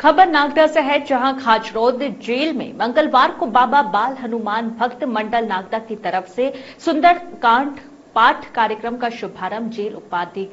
खबर नागदा से है, जहाँ खाचरोद जेल में मंगलवार को बाबा बाल हनुमान भक्त मंडल नागदा की तरफ़ से सुंदर कांड पाठ कार्यक्रम का शुभारंभ जेल उपाधि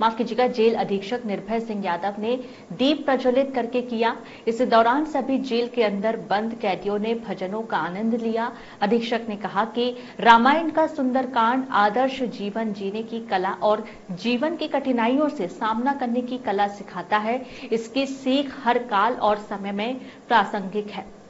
माफ़ कीजिएगा, जेल अधीक्षक निर्भय सिंह यादव ने दीप प्रज्वलित करके किया। इस दौरान सभी जेल के अंदर बंद कैदियों ने भजनों का आनंद लिया। अधीक्षक ने कहा कि रामायण का सुंदरकांड आदर्श जीवन जीने की कला और जीवन की कठिनाइयों से सामना करने की कला सिखाता है। इसकी सीख हर काल और समय में प्रासंगिक है।